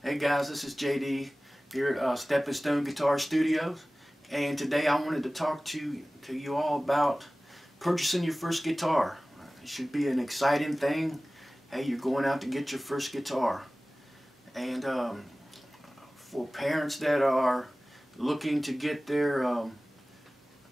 Hey guys, this is JD here at uh, Stepping Stone Guitar Studios, and today I wanted to talk to to you all about purchasing your first guitar. It should be an exciting thing. Hey, you're going out to get your first guitar, and um, for parents that are looking to get their um,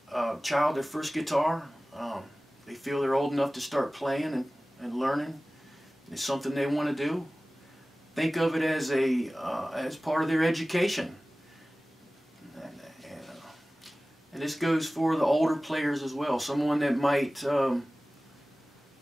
uh, child their first guitar, um, they feel they're old enough to start playing and, and learning. It's something they want to do think of it as a uh, as part of their education. And, and, uh, and, this goes for the older players as well. Someone that might um,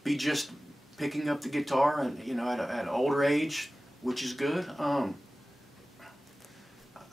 be just picking up the guitar and you know at, a, at an older age, which is good. Um,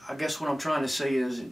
I guess what I'm trying to say is,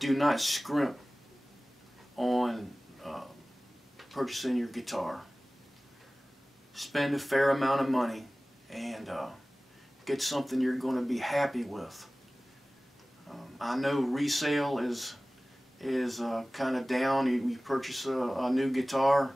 do not scrimp on uh, purchasing your guitar. Spend a fair amount of money and uh, get something you're going to be happy with. Um, I know resale is is uh, kind of down. You, you purchase a, a, new guitar.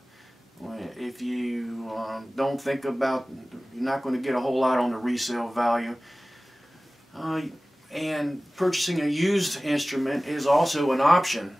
If you um, don't think about, you're not going to get a whole lot on the resale value. Uh, and purchasing a used instrument is also an option,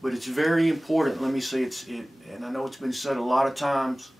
but it's very important. Let me say it's it, and I know it's been said a lot of times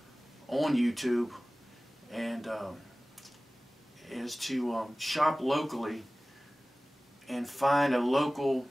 on YouTube and um, is to um, shop locally and find a local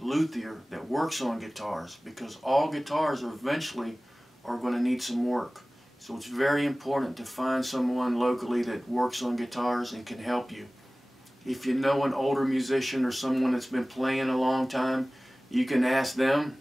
luthier that works on guitars because all guitars eventually are going to need some work. So it's very important to find someone locally that works on guitars and can help you. If you know an older musician or someone that's been playing a long time, you can ask them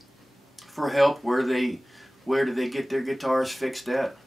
for help where they where do they get their guitars fixed at.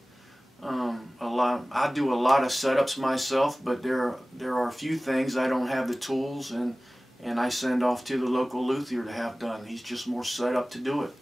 Um, a lot. I do a lot of setups myself, but there there are a few things I don't have the tools, and and I send off to the local luthier to have done. He's just more set up to do it.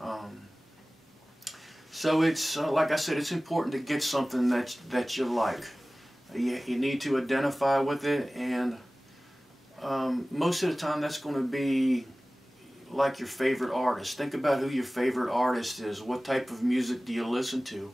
Um, so it's uh, like I said, it's important to get something that that you like. You, you need to identify with it, and um, most of the time that's going to be like your favorite artist. Think about who your favorite artist is. What type of music do you listen to?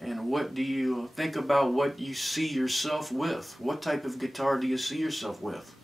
And what do you think about what you see yourself with? What type of guitar do you see yourself with?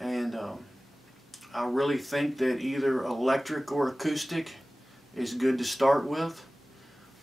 And um, I really think that either electric or acoustic is good to start with.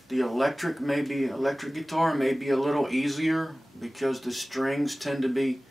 The electric may be electric guitar may be a little easier because the strings tend to be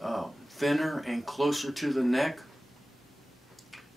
uh, thinner and closer to the neck.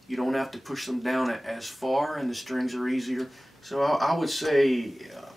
You don't have to push them down as far and the strings are easier. So I, I would say uh,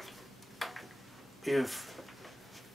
if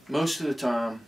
most of the time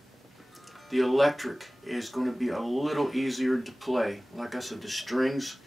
the electric is going to be a little easier to play. Like I said, the strings,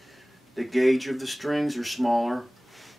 the gauge of the strings are smaller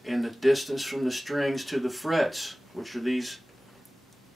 and the distance from the strings to the frets, which are these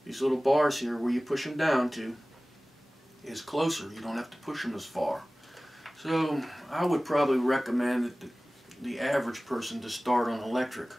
these little bars here where you push them down to, is closer. You don't have to push them as far. So I would probably recommend that the, the average person to start on electric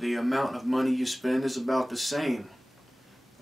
the amount of money you spend is about the same.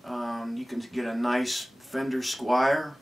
Um, you can get a nice Fender Squier.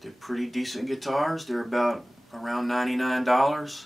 They're pretty decent guitars. They're about around $99.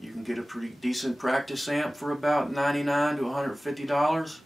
You can get a pretty decent practice amp for about $99 to $150.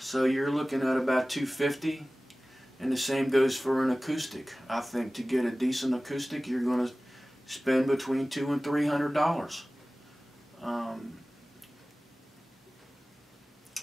So you're looking at about $250. And the same goes for an acoustic. I think to get a decent acoustic, you're going to spend between two and $300.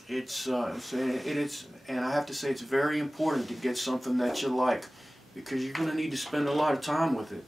It's, uh, it's, it's, and I have to say it's very important to get something that you like because you're going to need to spend a lot of time with it.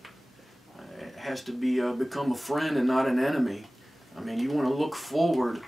Uh, it has to be uh, become a friend and not an enemy. I mean, you want to look forward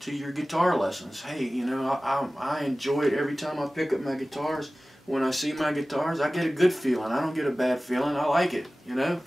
to your guitar lessons. Hey, you know, I, I, I enjoy it every time I pick up my guitars. When I see my guitars, I get a good feeling. I don't get a bad feeling. I like it, you know.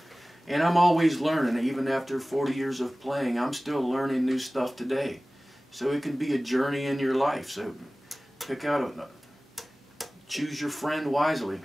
And I'm always learning. Even after 40 years of playing, I'm still learning new stuff today. So it can be a journey in your life. So pick out a, choose your friend wisely.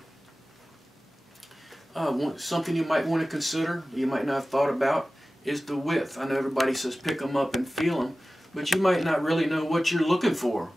Uh, something you might want to consider, you might not have thought about, is the width. I know everybody says pick them up and feel them, but you might not really know what you're looking for.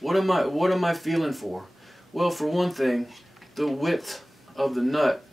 What am I, what am I feeling for? Well, for one thing, the width of the nut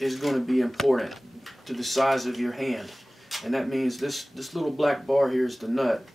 is going to be important to the size of your hand. And that means this, this little black bar here is the nut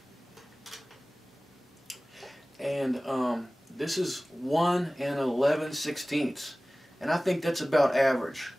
and um, This is 1 and 11 sixteenths. And I think that's about average.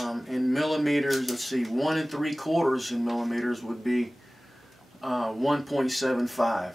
Um, in millimeters, let's see, 1 and 3 quarters in millimeters would be uh, 1.75.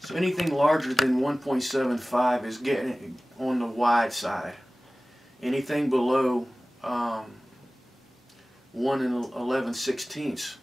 So anything larger than 1.75 is getting on the wide side. Anything below um, 1 and 11 sixteenths.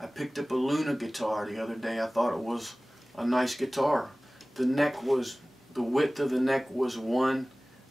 I picked up a Luna guitar the other day. I thought it was a nice guitar. The neck was, the width of the neck was 1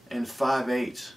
and 5 eighths.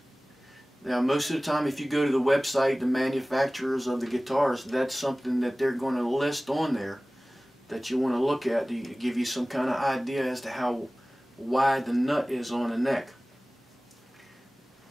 Now most of the time if you go to the website, the manufacturers of the guitars, that's something that they're going to list on there that you want to look at to give you some kind of idea as to how wide the nut is on the neck.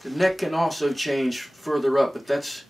The neck can also change further up, but that's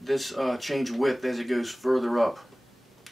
this uh, change width as it goes further up.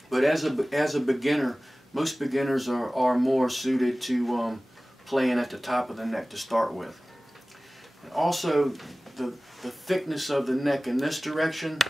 But as a, as a beginner, most beginners are, are more suited to um, playing at the top of the neck to start with. And also, the, the thickness of the neck in this direction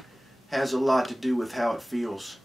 has a lot to do with how it feels.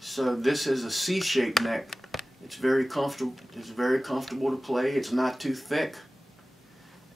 So this is a C-shaped neck. It's very comfortable. It's very comfortable to play. It's not too thick,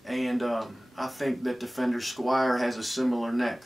and um, I think that the Fender Squier has a similar neck.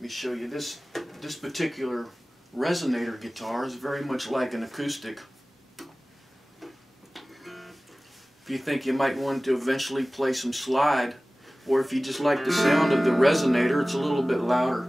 Let me show you this. This particular resonator guitar is very much like an acoustic. If you think you might want to eventually play some slide, or if you just like the sound of the resonator, it's a little bit louder.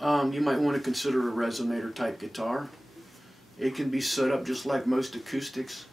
Um, you might want to consider a resonator type guitar. It can be set up just like most acoustics.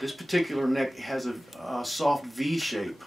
This particular neck has a, soft V shape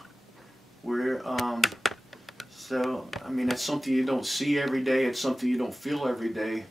where um, so I mean that's something you don't see every day it's something you don't feel every day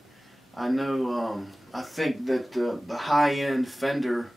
I know um, I think that the, the high-end Fender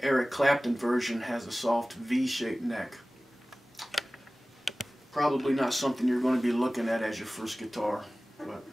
Eric Clapton version has a soft V-shaped neck probably not something you're going to be looking at as your first guitar, but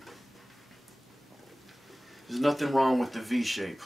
there's nothing wrong with the V shape.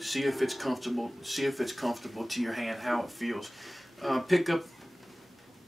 See if it's comfortable. See if it's comfortable to your hand, how it feels. Uh, pick up,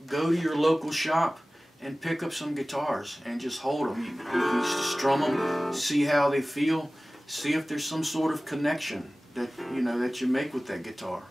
go to your local shop and pick up some guitars and just hold them. You, can strum them, see how they feel, see if there's some sort of connection that you know that you make with that guitar.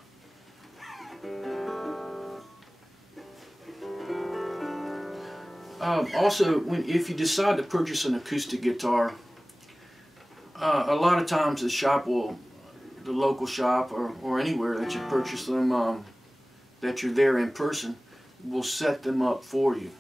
Um, also, when if you decide to purchase an acoustic guitar, uh, a lot of times the shop will, the local shop or, or anywhere that you purchase them, um, that you're there in person, will set them up for you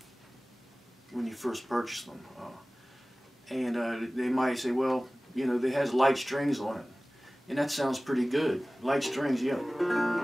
when you first purchase them. Uh, and uh, they might say, well, you know, it has light strings on it. And that sounds pretty good. Light strings, yeah.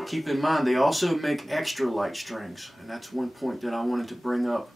Keep in mind, they also make extra light strings. And that's one point that I wanted to bring up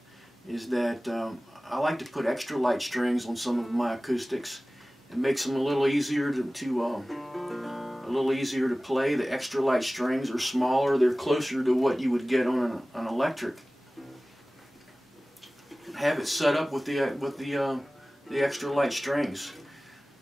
is that um, I like to put extra light strings on some of my acoustics. It makes them a little easier to, to um, little easier to play. The extra light strings are smaller. They're closer to what you would get on an, an electric. Have it set up with the with the uh, the extra light strings.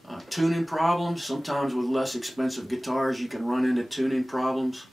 Uh, tuning problems. Sometimes with less expensive guitars, you can run into tuning problems.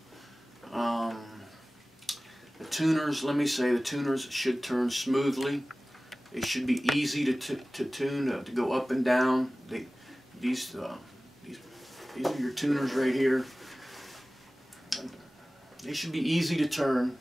Um, the tuners, let me say, the tuners should turn smoothly. It should be easy to, to tune, uh, to go up and down. They, these, uh, these, these are your tuners right here. They should be easy to turn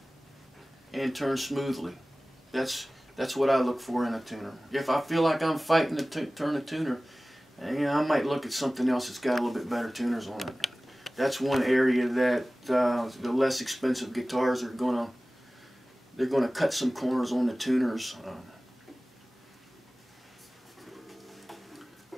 and turn smoothly. That's that's what I look for in a tuner. If I feel like I'm fighting to turn a tuner, know, I might look at something else that's got a little bit better tuners on it. That's one area that uh, the less expensive guitars are going to they're to cut some corners on the tuners. Um,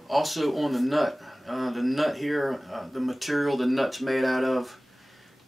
also on the nut, uh, the nut here, uh, the material the nut's made out of,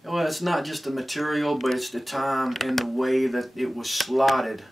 well it's not just the material but it's the time and the way that it was slotted.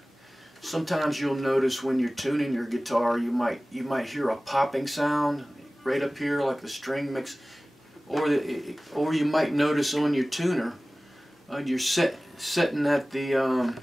Sometimes you'll notice when you're tuning your guitar you might you might hear a popping sound right up here like the string mix or the, or you might notice on your tuner uh, you're set, sitting at the um,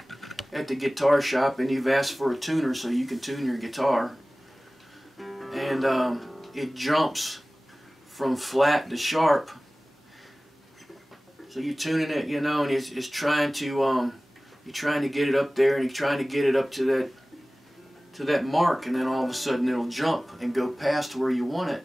at the guitar shop and you've asked for a tuner so you can tune your guitar and um, it jumps from flat to sharp so you're tuning it you know and it's, it's trying to um, you're trying to get it up there and you're trying to get it up to that to that mark and then all of a sudden it'll jump and go past where you want it,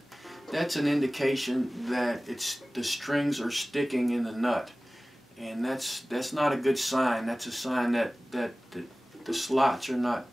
that's an indication that it's the strings are sticking in the nut. And that's that's not a good sign. That's a sign that, that the, slots are not,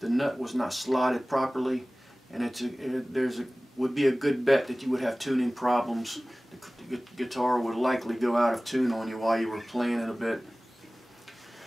the nut was not slotted properly and it's a, it, there's a would be a good bet that you would have tuning problems. The guitar would likely go out of tune on you while you were playing it a bit.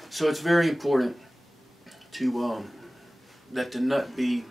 So it's very important to um, that the nut be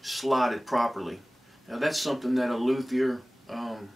slotted properly. Now that's something that a luthier um,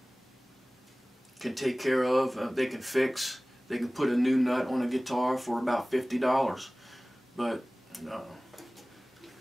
can take care of. Uh, they can fix. They can put a new nut on a guitar for about fifty dollars. But uh,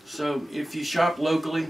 so if you shop locally,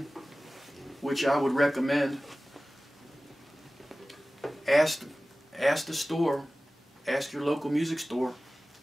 which I would recommend, ask ask the store, ask your local music store,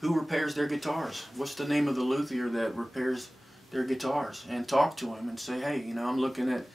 who repairs their guitars. What's the name of the luthier that repairs their guitars? And talk to him and say, hey, you know, I'm looking at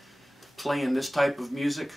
playing this type of music.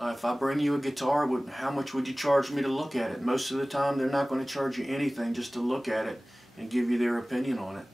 Uh, if I bring you a guitar, would, how much would you charge me to look at it? Most of the time, they're not going to charge you anything just to look at it and give you their opinion on it.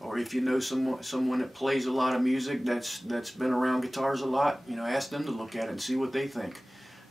Or if you know someone someone that plays a lot of music that's that's been around guitars a lot, you know, ask them to look at it and see what they think.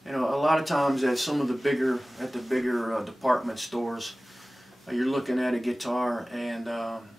You know, a lot of times at some of the bigger at the bigger uh, department stores, uh, you're looking at a guitar and um,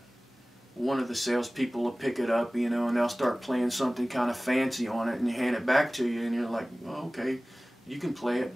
one of the salespeople will pick it up, you know, and they'll start playing something kind of fancy on it, and you hand it back to you, and you're like, well, okay, you can play it.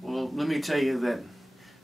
Well, let me tell you that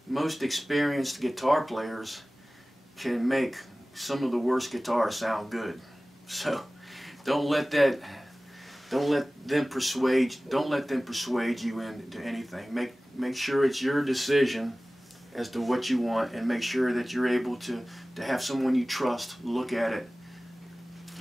most experienced guitar players can make some of the worst guitars sound good. So don't let that don't let them persuade don't let them persuade you into anything. Make make sure it's your decision as to what you want and make sure that you're able to, to have someone you trust look at it.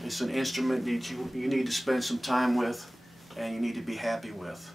It's an instrument that you, you need to spend some time with and you need to be happy with.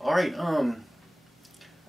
Alright, um,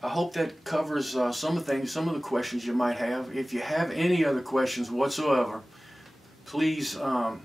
I hope that covers uh, some of the things, some of the questions you might have. If you have any other questions whatsoever, please um,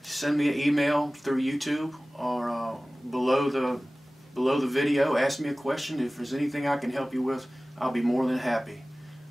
send me an email through YouTube or uh, below the below the video. Ask me a question. If there's anything I can help you with, I'll be more than happy.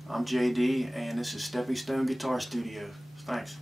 I'm JD, and this is Stepping Stone Guitar Studio. Thanks.